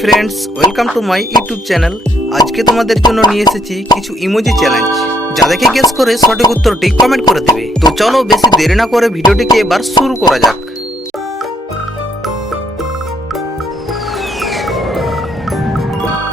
Friends welcome to my YouTube channel আজকে তোমাদের জন্য নিয়ে এসেছি কিছু ইমোজি চ্যালেঞ্জ যা দেখে গেস করে সঠিক উত্তরটি কমেন্ট করে দেবে। তো চলো বেশি দেরি না করে ভিডিওটিকে এবার শুরু করা যাক।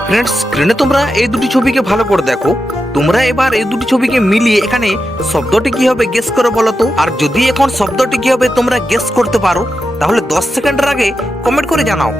ফ্রেন্ডস স্ক্রিনে তোমরা এই দুটি ছবিকে ভালো করে দেখো। তোমরা এবার এই দুটি ছবিকে মিলিয়ে এখানে শব্দটি কি হবে গেস করে বলো তো। আর যদি এখন শব্দটি কি হবে তোমরা গেস করতে পারো, তাহলে দশ সেকেন্ডের আগে কমেন্ট করে জানাও।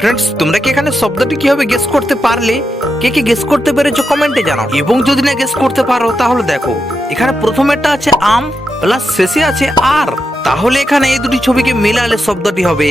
ফ্রেন্ডস তোমরা কি এখানে শব্দটি কীভাবে গেস করতে পারলে? কে কে গেস করতে পেরেছ কমেন্টে জানাও। এবং যদি না গেস করতে পারো, তাহলে দেখো, এখানে প্রথমেরটা আছে আম প্লাস শেষে আছে আর। তাহলে এখানে এই দুটি ছবিকে মেলালে শব্দটি হবে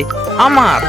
আমার।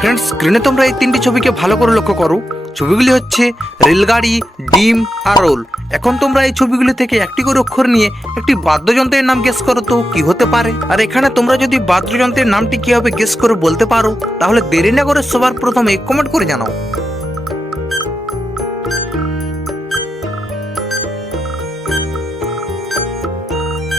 ফ্রেন্ডস স্ক্রিনে তোমরা এই তিনটি ছবিকে ভালো করে লক্ষ্য করো। ছবিগুলি হচ্ছে রেলগাড়ি, ডিম আর রোল। এখন তোমরা এই ছবিগুলি থেকে একটি করে অক্ষর নিয়ে একটি বাদ্যযন্ত্রের নাম গেস করো তো, কি হতে পারে? আর এখানে তোমরা যদি বাদ্যযন্ত্রের নামটি কীভাবে গেস করে বলতে পারো, তাহলে দেরি না করে সবার প্রথমে কমেন্ট করে জানাও।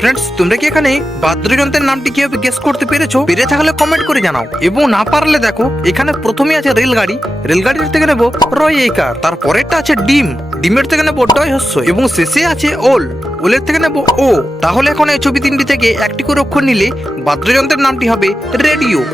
ফ্রেন্ডস তোমরা কি এখানে বাদ্যযন্ত্রের নামটি কীভাবে গেস করতে পেরেছ? পেরে থাকলে কমেন্ট করে জানাও। এবং না পারলে দেখো, এখানে প্রথমে আছে রেলগাড়ি। রেলগাড়ির থেকে নেব রয় এই কার তারপরেরটা আছে ডিম। ডিমের থেকে নেব ডয় হস্য। এবং শেষে আছে ওল। ওলের থেকে নেব ও। তাহলে এখন এই ছবি তিনটি থেকে একটি করে অক্ষর নিলে বাদ্যযন্ত্রের নামটি হবে রেডিও।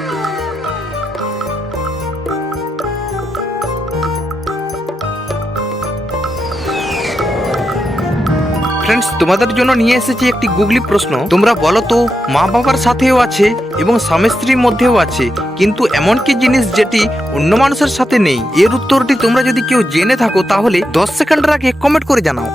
ফ্রেন্ডস তোমাদের জন্য নিয়ে এসেছি একটি গুগলি প্রশ্ন। তোমরা বলো তো, মা বাবার সাথেও আছে এবং স্বামী স্ত্রীর মধ্যেও আছে, কিন্তু এমন কি জিনিস যেটি অন্য মানুষের সাথে নেই? এর উত্তরটি তোমরা যদি কেউ জেনে থাকো, তাহলে দশ সেকেন্ডের আগে কমেন্ট করে জানাও।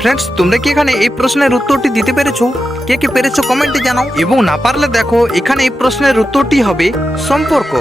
ফ্রেন্ডস তোমরা কি এখানে এই প্রশ্নের উত্তরটি দিতে পেরেছ? কে কে পেরেছ কমেন্টে জানাও। এবং না পারলে দেখো, এখানে এই প্রশ্নের উত্তরটি হবে সম্পর্ক।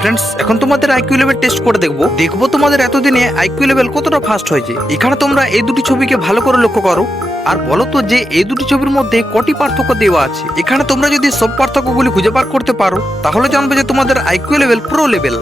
ফ্রেন্ডস এখন তোমাদের আইকিউ লেভেল টেস্ট করে দেখব। দেখব তোমাদের এতদিনে আইকিউ লেভেল কতটা ফাস্ট হয়েছে। এখানে তোমরা এই দুটি ছবিকে ভালো করে লক্ষ্য করো। আর বলো তো যে এই দুটি ছবির মধ্যে কটি পার্থক্য দেওয়া আছে? এখানে তোমরা যদি সব পার্থক্যগুলি খুঁজে বার করতে পারো, তাহলে জানবে যে তোমাদের IQ level, pro level.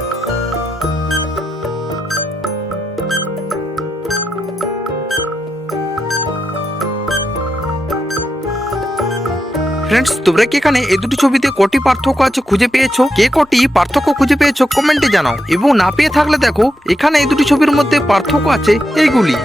Friends তোমরা কি এখানে এই দুটি ছবিতে কটি পার্থক্য আছে খুঁজে পেয়েছ? কে কটি পার্থক্য খুঁজে পেয়েছ? কমেন্টে জানাও। এবং না পেয়ে থাকলে দেখো, এখানে এই দুটি ছবির মধ্যে পার্থক্য আছে এইগুলি।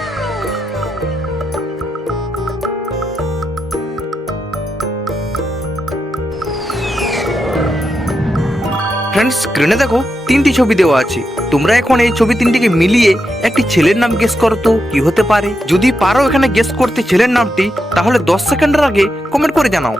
ফ্রেন্ডস স্ক্রিনে দেখো, তিনটি ছবি দেওয়া আছে। তোমরা এখন এই ছবি তিনটিকে মিলিয়ে একটি ছেলের নাম গেস করো তো, কি হতে পারে? যদি পারো এখানে গেস করতে ছেলের নামটি, তাহলে দশ সেকেন্ডের আগে কমেন্ট করে জানাও।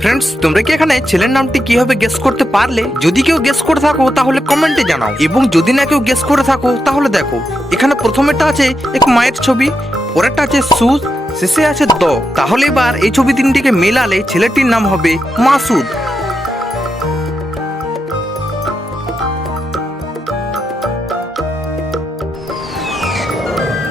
ফ্রেন্ডস তোমরা কি এখানে ছেলের নামটি কীভাবে গেস করতে পারলে? যদি কেউ গেস করে থাকো, তাহলে কমেন্টে জানাও। এবং যদি না কেউ গেস করে থাকো, তাহলে দেখো, এখানে প্রথমেরটা আছে এক মায়ের ছবি, পরেরটা আছে সুজ শেষে আছে দ। তাহলে এবার এই ছবি তিনটিকে মেলালে ছেলেটির নাম হবে মাসুদ।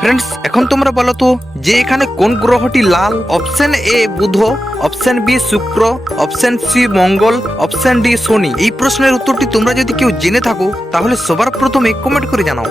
ফ্রেন্ডস এখন তোমরা বলো তো, যে এখানে কোন গ্রহটি লাল? অপশন এ বুধ অপশন বি শুক্র অপশন সি মঙ্গল অপশন ডি শনি। এই প্রশ্নের উত্তরটি তোমরা যদি কেউ জেনে থাকো, তাহলে সবার প্রথমে কমেন্ট করে জানাও।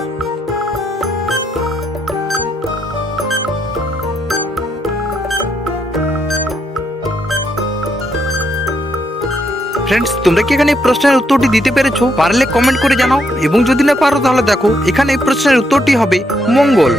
ফ্রেন্ডস তোমরা কি এখানে প্রশ্নের উত্তরটি দিতে পেরেছ? পারলে কমেন্ট করে জানাও। এবং যদি না পারো, তাহলে দেখো, এখানে প্রশ্নের উত্তরটি হবে মঙ্গল।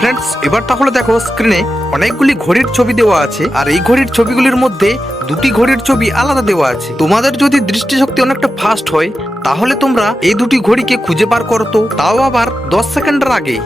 ফ্রেন্ডস এবার তাহলে দেখো স্ক্রিনে অনেকগুলি ঘড়ির ছবি দেওয়া আছে, আর এই ঘড়ির ছবিগুলির মধ্যে দুটি ঘড়ির ছবি আলাদা দেওয়া আছে। তোমাদের যদি দৃষ্টিশক্তি অনেকটা ফাস্ট হয়, তাহলে তোমরা এই দুটি ঘড়িকে খুঁজে বার করতো তাও আবার দশ সেকেন্ডের আগে।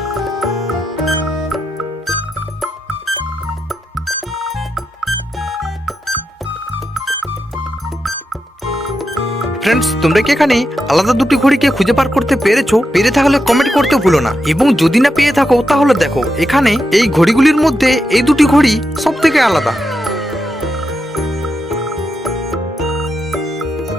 ফ্রেন্ডস তোমরা কি এখানে আলাদা দুটি ঘড়িকে খুঁজে পার করতে পেরেছ? পেরে থাকলে কমেন্ট করতে ভুলো না। এবং যদি না পেয়ে থাকো, তাহলে দেখো, এখানে এই ঘড়িগুলির মধ্যে এই দুটি ঘড়ি সব থেকে আলাদা।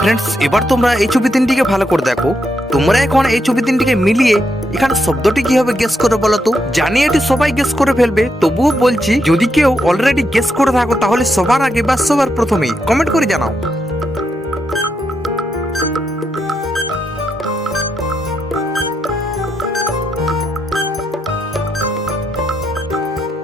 ফ্রেন্ডস এবার তোমরা এই ছবি তিনটিকে ভালো করে দেখো। তোমরা এখন এই ছবি তিনটিকে মিলিয়ে এখানে শব্দটি কীভাবে গেস করে বলো তো জানি এটি সবাই গেস করে ফেলবে, তবুও বলছি, যদি কেউ অলরেডি গেস করে থাকো, তাহলে সবার আগে বা সবার প্রথমেই কমেন্ট করে জানাও।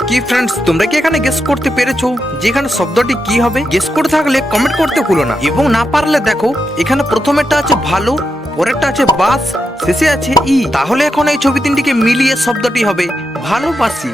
কি ফ্রেন্ডস তোমরা কি এখানে গেস করতে পেরেছ? যে এখানে শব্দটি কি হবে? গেস করে থাকলে কমেন্ট করতে ভুলো না। এবং না পারলে দেখো, এখানে প্রথমেরটা আছে ভালো, পরেরটা আছে বাস শেষে আছে ই। তাহলে এখন এই ছবি তিনটিকে মিলিয়ে শব্দটি হবে ভালোবাসি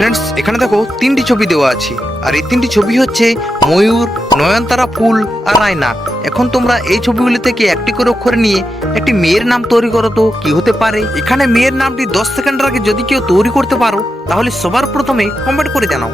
ফ্রেন্ডস এখানে দেখো তিনটি ছবি দেওয়া আছে। আর এই তিনটি ছবি হচ্ছে ময়ূর, নয়নতারা ফুল আর আয়না এখন তোমরা এই ছবিগুলি থেকে একটি করে অক্ষরে নিয়ে একটি মেয়ের নাম তৈরি করো তো, কি হতে পারে? এখানে মেয়ের নামটি দশ সেকেন্ডের আগে যদি কেউ তৈরি করতে পারো, তাহলে সবার প্রথমে কমেন্ট করে জানাও।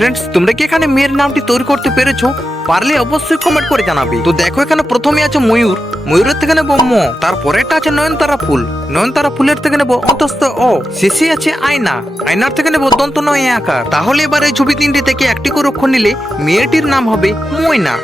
ফ্রেন্ডস তোমরা কি এখানে মেয়ের নামটি তৈরি করতে পেরেছ? পারলে অবশ্যই কমেন্ট করে জানাবে। তো দেখো, এখানে প্রথমে আছে ময়ূর। ময়ূরের থেকে নেব ম। তারপরেটা আছে নয়নতারা ফুল। নয়নতারা ফুলের থেকে নেব অন্তস্থ অ। শেষে আছে আয়না। আয়নার থেকে নেব দন্ত নয় আকার। তাহলে এবার এই ছবি তিনটি থেকে একটি করে অক্ষর নিলে মেয়েটির নাম হবে ময়না।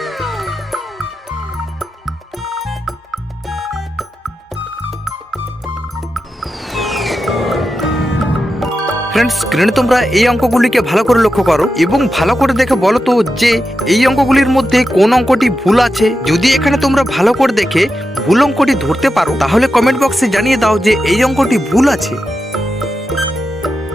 ফ্রেন্ডস স্ক্রিনে তোমরা এই অঙ্কগুলিকে ভালো করে লক্ষ্য করো এবং ভালো করে দেখে বলো তো যে এই অঙ্কগুলির মধ্যে কোন অঙ্কটি ভুল আছে। যদি এখানে তোমরা ভালো করে দেখে ভুল অঙ্কটি ধরতে পারো, তাহলে কমেন্ট বক্সে জানিয়ে দাও যে এই অঙ্কটি ভুল আছে।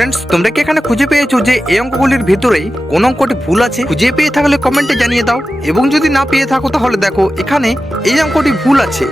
ফ্রেন্ডস তোমরা কি এখানে খুঁজে পেয়েছ যে এই অঙ্কগুলির ভিতরেই কোন অঙ্কটি ভুল আছে? খুঁজে পেয়ে থাকলে কমেন্টে জানিয়ে দাও। এবং যদি না পেয়ে থাকো, তাহলে দেখো, এখানে এই অঙ্কটি ভুল আছে।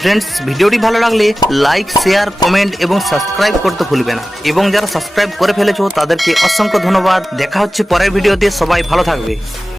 ফ্রেন্ডস ভিডিওটি ভালো লাগলে লাইক শেয়ার কমেন্ট এবং সাবস্ক্রাইব করতে ভুলবে না। এবং যারা সাবস্ক্রাইব করে ফেলেছো, তাদেরকে অসংখ্য ধন্যবাদ। দেখা হচ্ছে পরের ভিডিওতে। সবাই ভালো থাকবে।